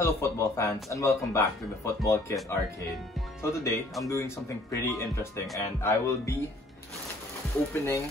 Hello football fans and welcome back to the Football Kit Arcade. So today I'm doing something pretty interesting and I will be opening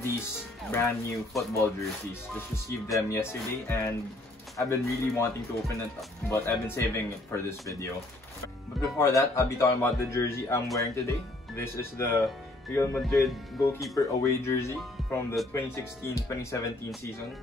these brand new football jerseys. Just received them yesterday and I've been really wanting to open it but I've been saving it for this video. But before that, I'll be talking about the jersey I'm wearing today. This is the Real Madrid goalkeeper away jersey from the 2016-2017 season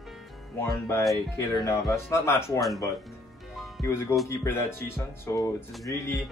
worn by Keylor Navas. Not match worn, but he was a goalkeeper that season. So it's really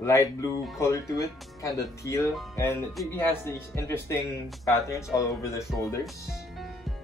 light blue color to it, kind of teal, and it really has these interesting patterns all over the shoulders.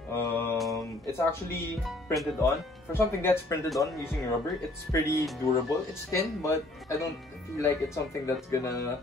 Um, it's actually printed on. For something that's printed on using rubber, it's pretty durable. It's thin, but I don't feel like it's something that's gonna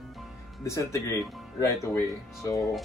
disintegrate right away. So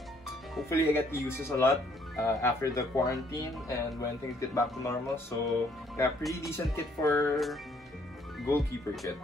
hopefully I get to use this a lot uh, after the quarantine and when things get back to normal. So yeah, pretty decent kit for goalkeeper kit.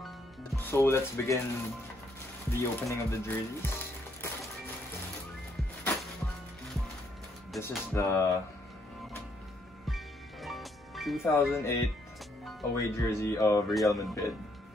So let's begin the opening of the jerseys. This is the 2008 away jersey of Real Madrid.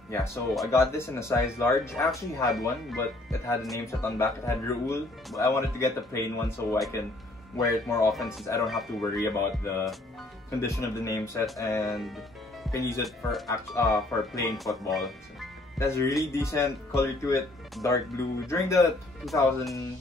Yeah, so I got this in a size large. I actually had one, but it had a name set on back. It had Raul, but I wanted to get the plain one so I can wear it more often since I don't have to worry about the condition of the name set and can use it for uh, for playing football. So it has a really decent color to it, dark blue. During the 2000,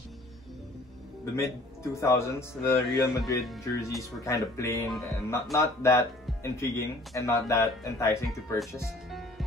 the mid 2000s, the Real Madrid jerseys were kind of plain and not not that intriguing and not that enticing to purchase.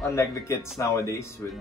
Unlike the kits nowadays with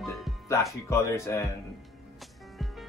flashy colors and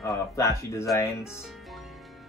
uh, flashy designs,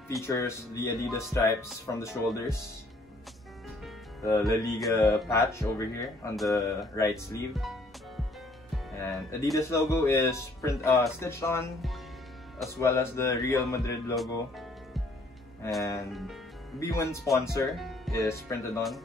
features the Adidas stripes from the shoulders, the La Liga patch over here on the right sleeve, and Adidas logo is print uh, stitched on, as well as the Real Madrid logo, and bwin sponsor is printed on,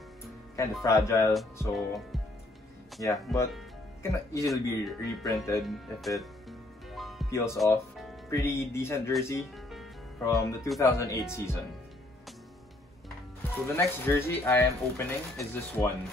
kind of fragile, so yeah, but can easily be reprinted if it peels off. Pretty decent jersey from the 2008 season. So the next jersey I am opening is this one.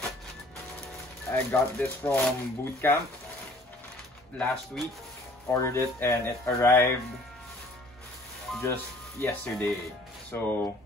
I got this from Bootcamp last week. Ordered it and it arrived just yesterday. So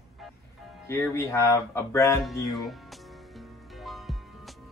here we have a brand new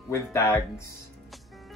with tags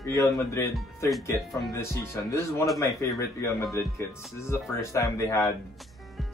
Real Madrid third kit from this season. This is one of my favorite Real Madrid kits. This is the first time they had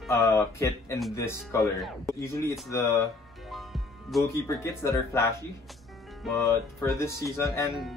a kit in this color. Usually it's the goalkeeper kits that are flashy, but for this season and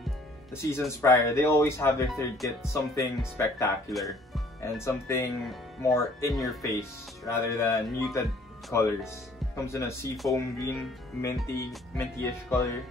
the seasons prior, they always have their third kit something spectacular and something more in your face rather than muted colors. Comes in a seafoam green, minty, minty-ish color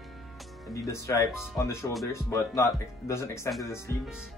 Adidas stripes on the shoulders but not doesn't extend to the sleeves.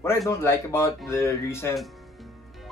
What I don't like about the recent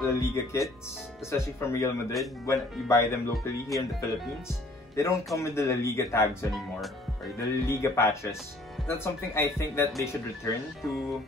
La Liga kits, especially from Real Madrid, when you buy them locally here in the Philippines, they don't come with the La Liga tags anymore, or the La Liga patches. That's something I think that they should return to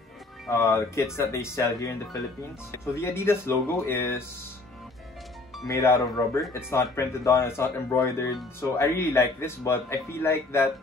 uh, the kits that they sell here in the Philippines. So the Adidas logo is made out of rubber. It's not printed on, it's not embroidered. So I really like this, but I feel like that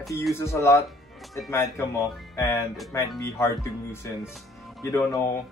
if you use this a lot, it might come off and it might be hard to glue since you don't know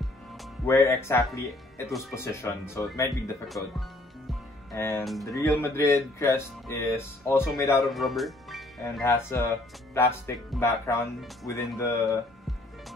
where exactly it was positioned. So it might be difficult. And the Real Madrid crest is also made out of rubber and has a plastic background within the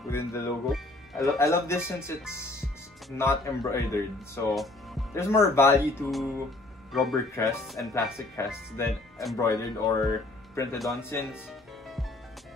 within the logo. I, lo I love this since it's not embroidered. So there's more value to rubber crests and plastic crests than embroidered or printed on since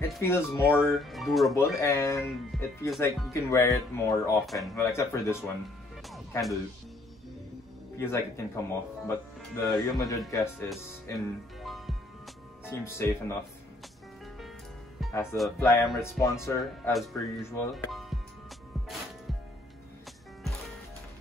it feels more durable and it feels like you can wear it more often. Well, except for this one. Kind of feels like it can come off. But the Real Madrid crest is in seems safe enough. Has the Fly Emirates sponsor as per usual.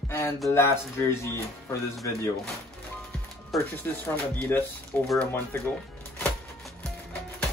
And the last jersey for this video. I Purchased this from Adidas over a month ago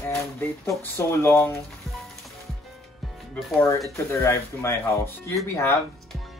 and they took so long before it could arrive to my house. Here we have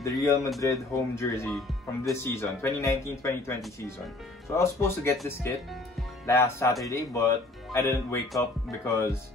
the Real Madrid home jersey from this season, 2019-2020 season. So I was supposed to get this kit last Saturday, but I didn't wake up because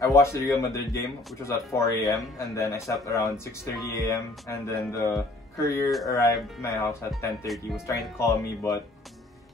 I watched the Real Madrid game, which was at 4 a.m. and then I slept around 6:30 a.m. and then the courier arrived at my house at 10:30. Was trying to call me, but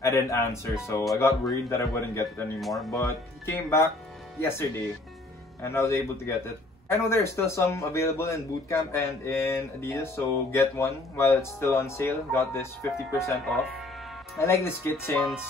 I didn't answer, so I got worried that I wouldn't get it anymore. But he came back yesterday, and I was able to get it. I know there's still some available in Bootcamp and in Adidas, so get one while it's still on sale. Got this 50% off. I like this kit since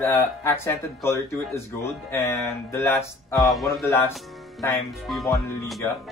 the accented color to it is gold and the last uh, one of the last times we won La Liga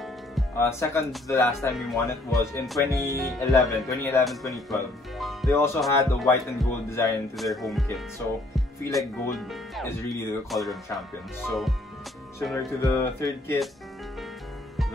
uh, second the last time we won it was in 2011 2011 2012 they also had the white and gold design to their home kit so I feel like gold is really the color of champions so similar to the third kit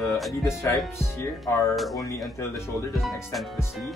the Adidas stripes here are only until the shoulder doesn't extend to the sleeve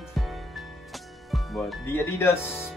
but the Adidas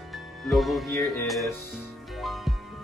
logo here is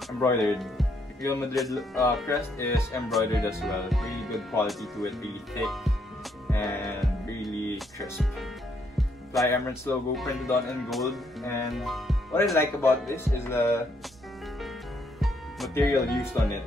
embroidered. Real Madrid uh, crest is embroidered as well. Really good quality to it, really thick and really crisp. Fly Emirates logo printed on in gold and what I like about this is the material used on it.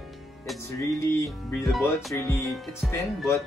It's really breathable, it's really, it's thin but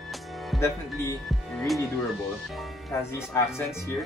definitely really durable. It has these accents here,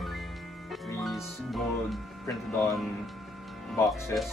these gold printed on boxes.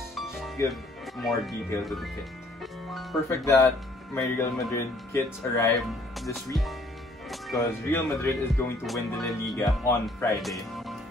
Give more detail to the kit. Perfect that my Real Madrid kits arrived this week because Real Madrid is going to win the La Liga on Friday.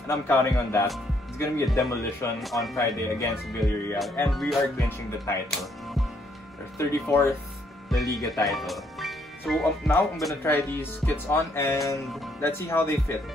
And I'm counting on that. It's going to be a demolition on Friday against Villarreal and we are clinching the title. Our 34th La Liga title. So um, now I'm to try these kits on and let's see how they fit.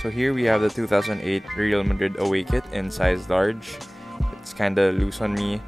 So here we have the 2008 Real Madrid away kit in size large. It's kind of loose on me.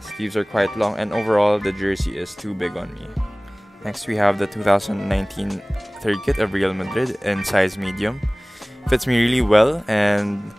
Sleeves are quite long and overall the jersey is too big on me. Next we have the 2019 third kit of Real Madrid in size medium. Fits me really well and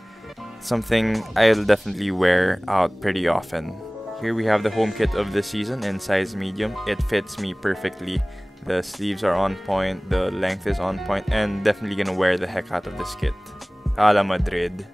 something I'll definitely wear out pretty often. Here we have the home kit of the season in size medium. It fits me perfectly. The sleeves are on point, the length is on point, and definitely gonna wear the heck out of this kit. Hala Madrid.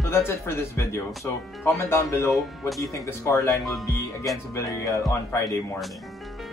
So that's it for this video. So comment down below what do you think the scoreline will be against Villarreal on Friday morning.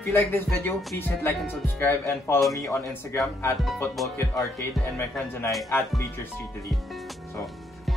If you like this video, please hit like and subscribe and follow me on Instagram at the Football Kit Arcade and my friends and I at Bleacher Street Elite. So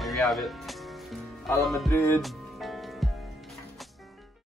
here we have it. Hala Madrid.